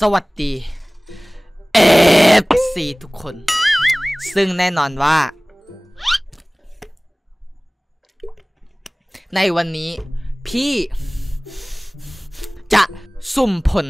สวัสดี FC ทุกคน ซึ่งแน่นอนว่า ในวันนี้พี่จะสุ่มผล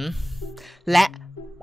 และ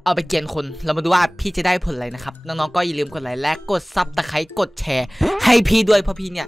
เอาไปเกรียนคน เรามาดูว่าพี่จะได้ผลอะไรนะครับ น้องๆก็อย่าลืมกดไลค์และกด subscribe กดแชร์ ให้พี่ด้วยเพราะพี่เนี่ย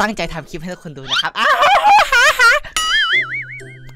ตั้งใจทำคลิปให้ทุกคนดูนะครับอ้า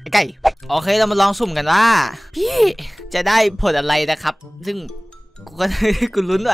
ไอ้ไก่โอเคเรามาลองสุ่มกันว่า พี่ จะได้ผลอะไรนะครับ ซึ่งกูก็กูลุ้นไหว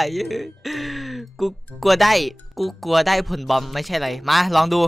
กูกลัวได้ กูกลัวได้ผลบอมไม่ใช่อะไร มาลองดู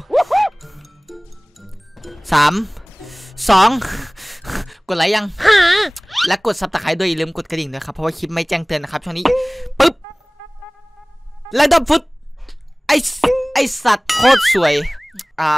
สามสองกดไลค์ยัง และกดซับสไครต์ด้วยอย่าลืมกดกระดิ่งด้วยครับ เพราะว่าคลิปไม่แจ้งเตือนนะครับ ช่วงนี้ปึ๊บและดับฟุตไอสไอสัตว์โคตรสวยอ่า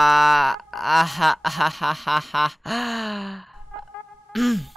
อ่าฮะอ่าฮะฮ่าฮ่าฮ่าอืมเ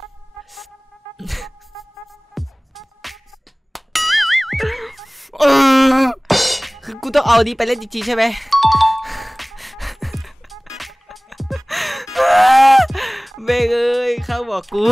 ออ คือกูต้องเอาดีไปเล่นจริงๆใช่ไหมเบงเอ้ยเข้าบอกกู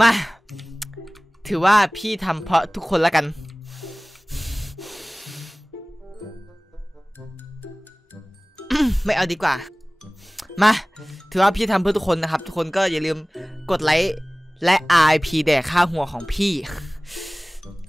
มา ถือว่าพี่ทำเพราะทุกคนแล้วกัน ไม่เอาดีกว่า มา ถือว่าพี่ทำเพื่อทุกคนนะครับ ทุกคนก็อย่าลืมกดไลค์ และ RIP แดกค่าหัวของพี่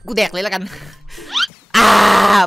กูแดกเลยแล้วกัน อ่า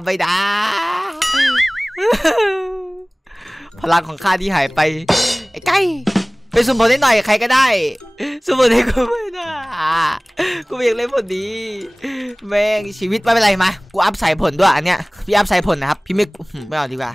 ไม่ได้พลังของข้าที่หายไป ไอ้ไก่ไปสุ่มผลได้หน่อยใครก็ได้ สุ่มผลให้กูไม่ได้อะกูอยากเล่นผลดี แม่งชีวิตไม่เป็นไรมา กูอัพใส่ผลด้วยอันเนี้ย พี่อัพใส่ผลนะครับ พี่ไม่ไม่เอาดีกว่า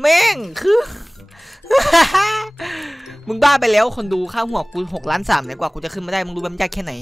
แม่งคือ มึงบ้าไปแล้วคนดูค่าหัวกูหกล้านสามเลยกว่ากูจะขึ้นมาได้มึงรู้ไหมมันยากแค่ไหน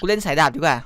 กูเล่นสายดาบดีกว่า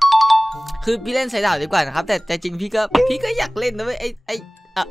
คือพี่เล่นสายดาบดีกว่านะครับ แต่แต่จริงพี่ก็พี่ก็อยากเล่นนะเว้ยไอไออะ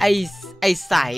ไอไอสาย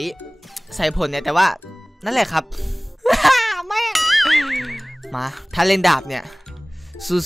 สายผลเนี่ยแต่ว่านั่นแหละครับแม่มาถ้าเล่นดาบเนี่ย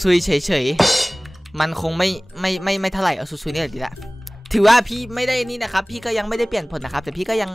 ซุยเฉยๆมันคงไม่ไม่ไม่ไม่เท่าไหร่เอาซูซุยนี่แหละดีละ ถือว่าพี่ไม่ได้นี่นะครับ พี่ก็ยังไม่ได้เปลี่ยนผลนะครับ แต่พี่ก็ยัง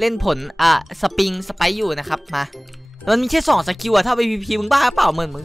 เล่นผลอะสปริงสไปอยู่นะครับมา มันมีแค่สองสกิลอะถ้าไปพีพีมึงบ้าเปล่าเหมือนมึง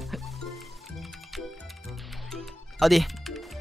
เอาดิ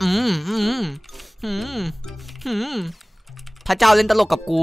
อืมอืมอืมอืมพระเจ้าเล่นตลกกับกู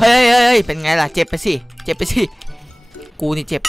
เฮ้ยเฮ้ยเฮ้ยเป็นไงล่ะเจ็บไปสิเจ็บไปสิกูนี่เจ็บ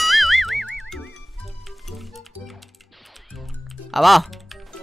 เอาเปล่า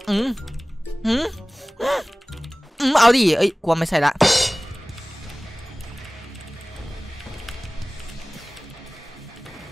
อืมอืม เอาดิ เอ้ยกลัวไม่ใส่ละ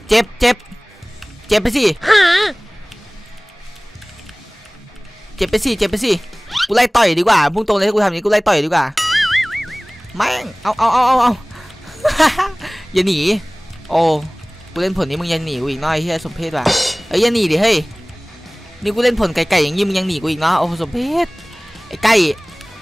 เจ็บเจ็บเจ็บไปสิเจ็บไปสิเจ็บไปสิกูไล่ต่อยดีกว่าพุ่งตรงเลยให้กูทำอย่างนี้กูไล่ต่อยดีกว่าแม่งเอาเอาเอาเอาเอาอย่าหนีโอ้กูเล่นผลนี้มึงยังหนีกูอีกน้อยเฮียสมเพศว่ะเอ้ยอย่าหนีดิเฮ้ยนี่กูเล่นผลไก่ๆอย่างนี้มึงยังหนีกูอีกเนาะโอ้สมเพศไอ้ไก่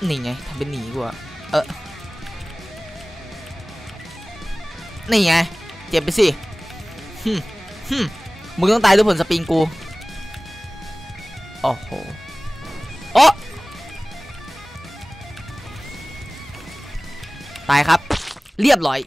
หนีไงทำเป็นหนีกูอะเออนี่ไงเจ็บไปสิฮึมฮึมมึงต้องตายด้วยผลสปริงกูโอ้โหโอ้ตายครับ เรียบร้อย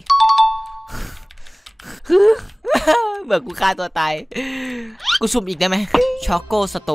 เบื่อกูฆ่าตัวตาย กูสุ่มอีกได้ไหมช็อกโกสโต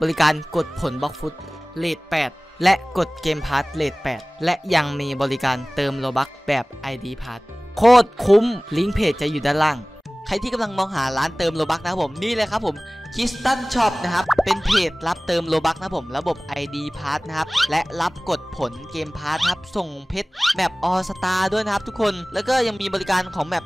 บริการกดผลบล็อกฟุตเลท8 และกดเกมพาร์ทเลท8และยังมีบริการเติมโลบักแบบ ID พาร์ทโคตรคุ้ม ลิงก์เพจจะอยู่ด้านล่าง ใครที่กำลังมองหาร้านเติมโลบักนะครับผมนี่เลยครับผมคิสตันช็อปนะครับ เป็นเพจรับเติมโลบักนะผม ระบบ ID พาร์ทนะครับ และรับกดผลเกมพาร์ทครับ ส่งเพชรแบบออสตาด้วยนะครับทุกคน แล้วก็ยังมีบริการของแบบ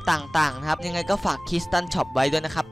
ต่างๆนะครับ ยังไงก็ฝากคิสตันช็อปไว้ด้วยนะครับ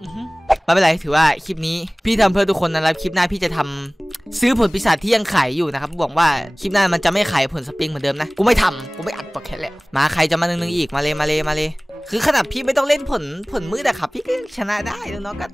ไม่เป็นไรถือว่าคลิปนี้พี่ทำเพื่อทุกคนนะครับ คลิปหน้าพี่จะทำ ซื้อผลปีศาจที่ยังขายอยู่นะครับบอกว่าคลิปหน้ามันจะไม่ขายผลสปริงเหมือนเดิมนะกูไม่ทำกูไม่อัดตัวแค่แหละมาใครจะมาหนึ่งอีกมาเลยมาเลยมาเลยคือขนาดพี่ไม่ต้องเล่นผลผลมืดอะครับ พี่ก็ชนะได้น้องๆก็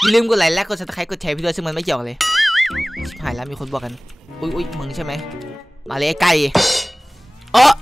อย่าลืมกดไลค์และกดซับสไครต์กดแชร์พี่ด้วยซึ่งมันไม่เกี่ยวเลยชิบหายแล้วมีคนบอกกันอุ้ยอุ้ยมึงใช่ไหมมาเลยไอ้ไก่เออ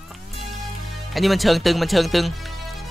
อันนี้มันเชิงตึงมันเชิงตึง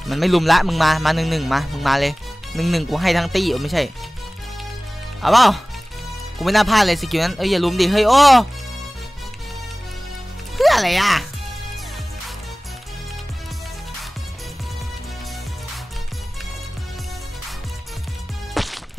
มันไม่ลุมละมึงมามาหนึ่งหนึ่งมามึงมาเลยหนึ่งหนึ่งกูให้ทั้งตี้เออไม่ใช่เอาเปล่า กูไม่น่าพลาดเลยสกิลนั้นเอ้ยอย่าลุมดิเฮ้ยโอ้เพื่ออะไรอะ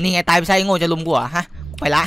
นี่ไงตายไปใช่โง่จะรุมกูเหรอฮะไปละ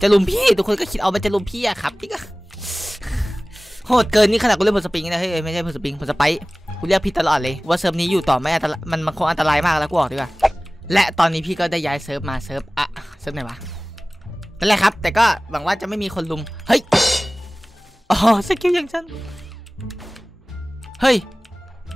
จะรุมพี่ทุกคนก็คิดเอามันจะรุมพี่อะครับพี่ก็โหดเกินนี่ขนาดกูเล่นผลสปริงนะเฮ้ยไม่ใช่ผลสปริงผล spike กูเรียกพี่ตลอดเลยว่าเซิร์ฟนี้อยู่ต่อไม่อันตรายมันมันคงอันตรายมากแล้วกูบอกดีกว่าและตอนนี้พี่ก็ได้ย้ายเซิร์ฟมาเซิร์ฟอะเซิร์ฟไหนวะ นั่นแหละครับ แต่ก็หวังว่าจะไม่มีคนลุม เฮ้ย อ๋อสกิลอย่างฉัน เฮ้ย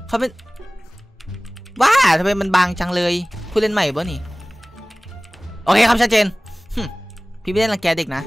เขาเป็น ว้าทำไมมันบางจังเลย ผู้เล่นใหม่บ่นี่ โอเคครับชัดเจน พี่ไม่ได้รังแกเด็กนะ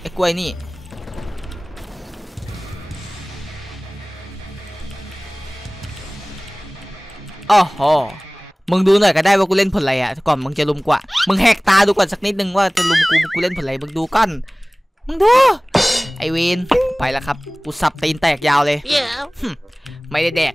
ไอ้กล้วยนี่ อ๋อ มึงดูหน่อยก็ได้ว่ากูเล่นผลอะไรอะก่อนมึงจะลุมกว่า มึงแหกตาดูก่อนสักนิดนึงว่าจะลุมกูกูเล่นผลอะไรมึงดูก้อนมึงดู ไอเวนไปแล้วครับ กูสับตีนแตกยาวเลยไม่ได้แดก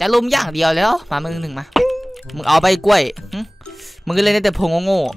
จะลุมอย่างเดียวแล้ว มามึงหนึ่งมา มึงเอาไปกล้วยหึมึงก็เล่นได้แต่พงโง่ๆ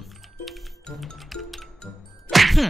หึ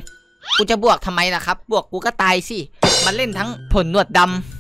กูจะบวกทำไมล่ะครับ บวกกูก็ตายสิ มันเล่นทั้งผลหนวดดำ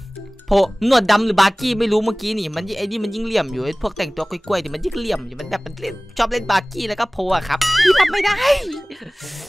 โผหนวดดำหรือบาร์กี้ไม่รู้เมื่อกี้นี่มันไอ้นี่มันยิ่งเหลี่ยมอยู่ไอ้พวกแต่งตัวกล้วยๆนี่มันยิ่งเหลี่ยมอยู่มันแบบมันเล่นชอบเล่นบาร์กี้แล้วก็โพอะครับพี่ทำไม่ได้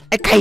ไอ้ไก่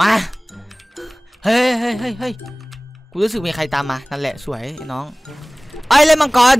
มาเฮ้ยเฮ้ยเฮ้ยเฮ้ยกูรู้สึกมีใครตามมานั่นแหละสวยไอ้น้องไอ้ยเล่นมังกร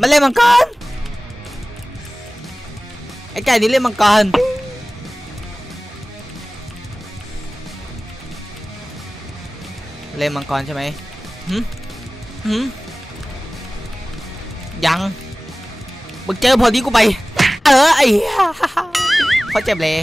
มันเล่นมังกรไอ้ไก่นี่เล่นมังกร เล่นมังกรใช่ไหมหืมหืมยังมึงเจอพอดีกูไป เออไอ้เหี้ยเขาเจ็บเลย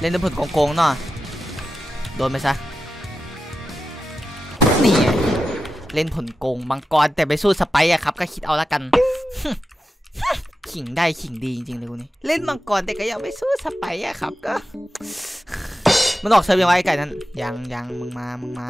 เล่นด้วยผลโกงๆเนาะโดนไปซะนี่เล่นผลโกงมังกรแต่ไปสู้สไปอะครับ ก็คิดเอาละกัน ขิงได้ขิงดีจริงๆเลยกูนี่เล่นมังกรแต่ก็ยังไม่สู้สไปอะครับก็ มันออกเซิร์ฟยังไงไอ้ไก่นั่นยังยังมึงมามึงมา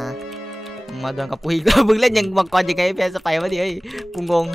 มึงมาโดนกับกูอีกมึงเล่นยังมังกรยังไงแพ้ spike วะดิเฮ้ยกูงง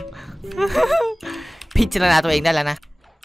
พิจารณาตัวเองได้แล้วนะ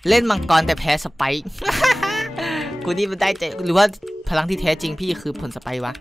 เล่นมังกรแต่แพ้ spike กูนี่มันได้ใจหรือว่าพลังที่แท้จริงพี่คือผล spike วะ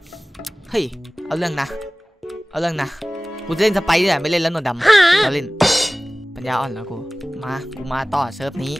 เฮ้ยเอาเรื่องนะ เอาเรื่องนะกูจะเล่น spike เนี่ยไม่เล่นแล้วหนวดดำเราเล่นปัญญาอ่อนแล้วกูมากูมาต่อเซิร์ฟนี้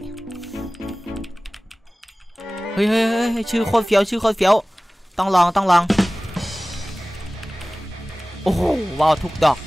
เฮ้ยเฮ้ยเฮ้ยเฮ้ยชื่อโคตรเฟี้ยวชื่อโคตรเฟี้ยว ต้องลองต้องลอง โอ้โหว้าวทุกดอก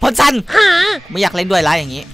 พลสันไม่อยากเล่นด้วยไรอย่างนี้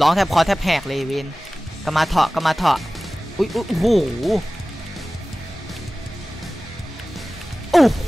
ร้องแทบคอแทบแหกเลยเวนก็มาเถาะก็มาเถาะอุ้ยอุ๊ยโอ้โหโอ้โห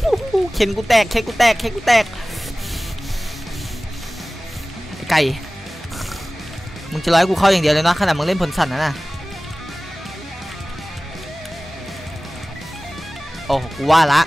เข็นกูแตกเข็นกูแตกเข็นกูแตกไอ้ไก่มึงจะร้อยกูเข้าอย่างเดียวเลยนะขนาดมึงเล่นผลสั่นนะน่ะ โอ้กูว่าละ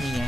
นี่ไง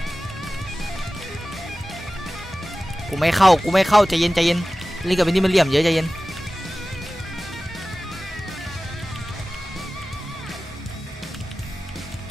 กูไม่เข้ากูไม่เข้าใจเย็นใจเย็นเล่นกับไอ้นี่มันเหลี่ยมเยอะใจเย็น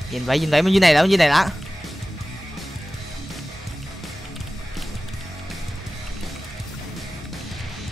เย็นไว้เย็นไว้มันอยู่ไหนแล้วมันอยู่ไหนละ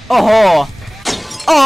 โอ้โห โอ้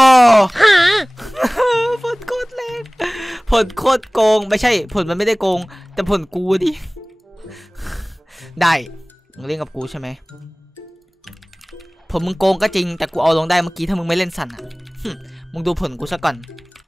ผลโคตรแรง ผลโคตรโกง ไม่ใช่ ผลมันไม่ได้โกง แต่ผลกูดิ ได้มึงเล่นกับกูใช่ไหมผลมึงโกงก็จริง แต่กูเอาลงได้เมื่อกี้ถ้ามึงไม่เล่นสั่นอะมึงดูผลกูซะก่อน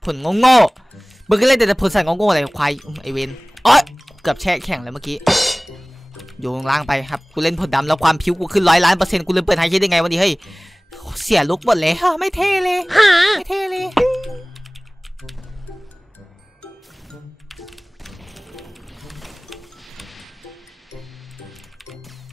ผลโง่ๆมึงก็เล่นแต่ผลสั่นโง่ๆอะไรควายไอเวนอ้อยเกือบแช่แข็งแล้วเมื่อกี้โยงล่างไปครับกูเล่นผลดำแล้วความผิวกูขึ้นร้อยล้านเปอร์เซ็นต์กูเลยเปิดไฮคิดได้ไงวันนี้เฮ้ยเสียลุกหมดเลยฮะไม่เท่เลยไม่เท่เลย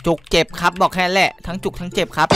จุกเจ็บครับบอกแค่นั้นแหละ ทั้งจุกทั้งเจ็บครับ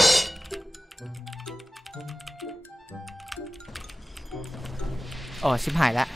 โอ้ชิบหายแล้ว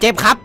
เจ็บครับ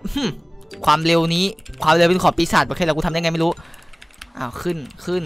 ความเร็วนี้ ความเร็วเป็นขอบปีศาจประเทศเรากูทำได้ไงไม่รู้ อ้าว ขึ้น ขึ้น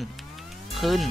ขึ้น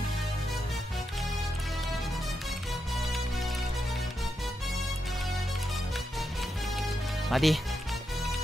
มาดิ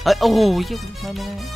เฮ้ยโอ้โหยิ่งไม่ไม่ไม่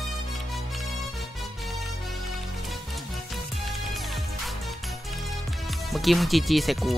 เมื่อกี้มึงจีจีใส่กู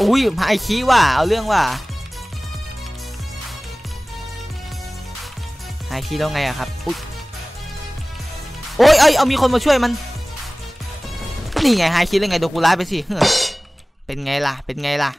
อุ้ยมาไอคีว่ะเอาเรื่องว่ะไอคีแล้วไงอะครับอุ้ยโอ้ยเอ้ยเอามีคนมาช่วยมัน นี่ไงไฮคิดแล้วไงโดนกูไล่ไปสิ เป็นไงล่ะ เป็นไงล่ะ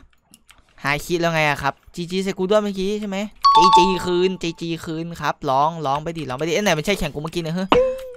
ไฮคิดแล้วไงอะครับจีจีใส่กูด้วยเมื่อกี้ใช่ไหมจีจีคืนจีจีคืนครับร้องร้องไปดิร้องไปดิเอ้ไหนมันใช่แข่งกูเมื่อกี้เนี่ยเฮ้ย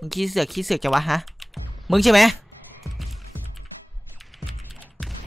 มึงขี้เสือกขี้เสือกจะวะฮะมึงใช่ไหม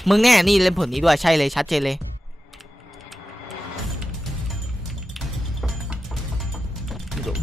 มึงแน่นี่เล่นผลนี้ด้วยใช่เลยชัดเจนเลย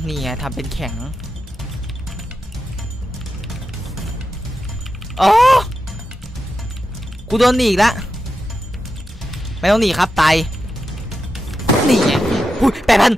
นี่ไงทำเป็นแข็งโอ้กูโดนหนีอีกแล้ว ไม่ต้องหนีครับตายนี่ไงอุ้ยแปดพัน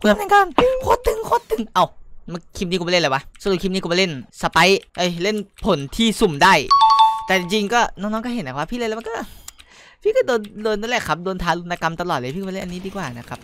กูทำงานกันโคตรตึงโคตรตึงเอ้ามาคลิปนี้กูไปเล่นอะไรวะสรุปคลิปนี้กูไปเล่นสไปเอ้ยเล่นผลที่สุ่มได้ แต่จริงก็น้องๆก็เห็นนะครับพี่เล่นแล้วมันก็ พี่ก็โดนโดนนั่นแหละครับโดนทารุณกรรมตลอดเลยพี่ก็ไปเล่นอันนี้ดีกว่านะครับ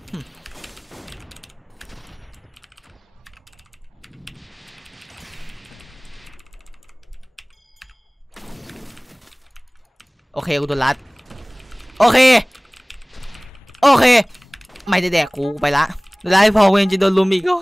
โอเคกูโดนรัด โอเค โอเค ไม่ได้แดกกูไปละไล่พอเวนจะโดนลุมอีกโอ้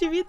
ชีวิต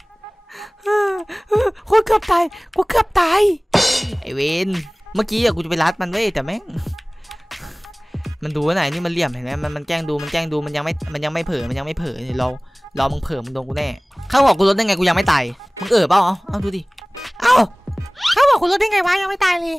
โคตรเกือบตายกูเกือบตายไอเวนเมื่อกี้อะกูจะไปรัดมันเว้ยแต่แม่งมันดูว่าไหนนี่มันเหลี่ยมเห็นไหมมันมันแกล้งดูมันแกล้งดูมันยังไม่มันยังไม่เผลอมันยังไม่เผลอเนี่ยเรารอมึงเผลอมึงโดนกูแน่เข้าบอกกูลดได้ไงกูยังไม่ตายมึงเออเปล่าเอาเอาดูดิเอาเข้าบอกกูลดได้ไงวะยังไม่ตายเลย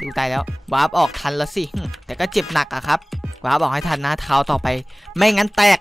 ดูตายแล้ววาร์ปออกทันแล้วสิ แต่ก็เจ็บหนักอะครับวาร์ปออกให้ทันนะเท้าต่อไป ไม่งั้นแตก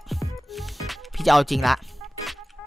พี่จะเอาจริงละ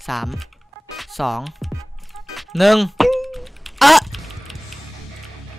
สามสองหนึ่งเอะ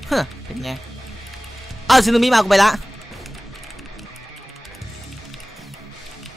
เฮ้อเป็นไงเอาซึนามิมากูไปละ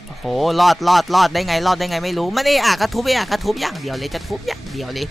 โอ้โหรอดรอดรอดได้ไงรอดได้ไงไม่รู้มันไอ้อากระทุบไอ้อากระทุบอย่างเดียวเลยจะทุบอย่างเดียวเลย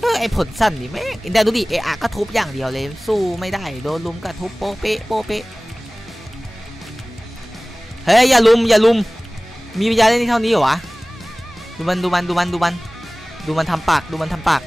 เฮ้ยเฮ้ยไอผลสั้นนี่แม่งอินเดียดูดิไอ้อากระทุบอย่างเดียวเลย สู้ไม่ได้โดนลุมกระทุบโปเปโปเปเฮ้ยอย่าลุมอย่าลุม มีวิญญาณเล่นที่เท่านี้เหรอวะดูมันดูมันดูมันดูมันดูมันทำปากดูมันทำปาก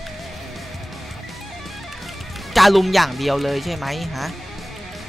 จะลุมอย่างเดียวเลยใช่ไหมฮะ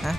ฮะ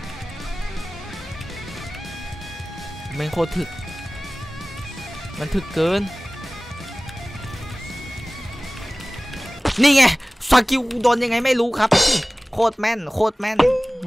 ม่งโคตรถึก มันถึกเกิน นี่ไงสกิลโดนยังไงไม่รู้ครับ โคตรแม่น โคตรแม่น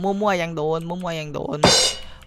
มั่วๆยังโดน มั่วๆยังโดน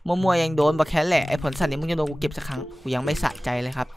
มั่วๆยังโดนบาแค่แหละ ไอ้ผลสัตว์นี้มึงจะโดนกูเก็บสักครั้ง กูยังไม่สะใจเลยครับ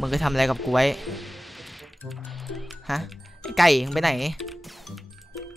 มึงเคยทำอะไรกับกูไว้ ฮะ ไก่มึงไปไหน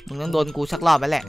มึงต้องโดนกูสักรอบไปแหละ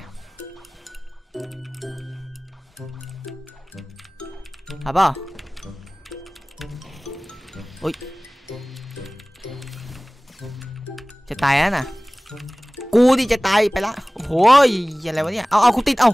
เอาเปล่ ตายแล้วน่ะ กูดิจะตายไปละโอ้ยอะไรวะเนี่ย เอาเอากูติด เอา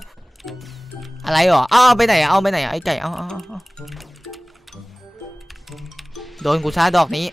อะไรหรอ เอาไปไหนเอาไปไหนไอ้ไก่ เอาเอาเอาโดนกูช้าดอกนี้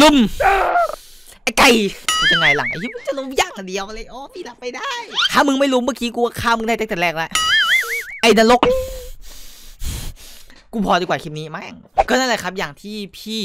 ลุม ไอ้ไก่มันจะไงหลังไอ้ยี่มันจะลุมย่างอันเดียวเลยอ๋อพี่รับไปได้ ถ้ามึงไม่ลุมเมื่อกี้กูว่าฆ่ามึงได้ตั้งแต่แรกแล้วไอ้นรกกูพอดีกว่าคลิปนี้แม่งก็นั่นแหละครับอย่างที่พี่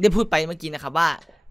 ได้พูดไปเมื่อกี้นะครับว่า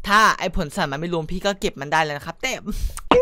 ถ้าไอ้ผลสัตว์มันไม่รวมพี่ก็เก็บมันได้แล้วนะครับ แต่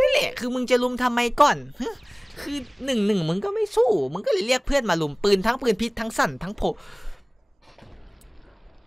นี่แหละคือมึงจะลุมทำไมก่อนฮะคือหนึ่งหนึ่งมึงก็ไม่สู้ มึงก็เลยเรียกเพื่อนมาลุมปืนทั้งปืนพิษทั้งสั่นทั้งโผ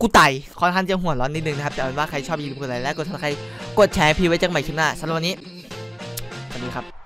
กูไต่ค่อนข้างจะหัวร้อนนิดนึงนะครับแต่ว่าใครชอบอย่าลืมกดไลค์และกด subscribe กดแชร์พี่ไว้จังใหม่คลิปหน้าสำหรับวันนี้สวัสดีครับ